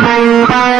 Bye.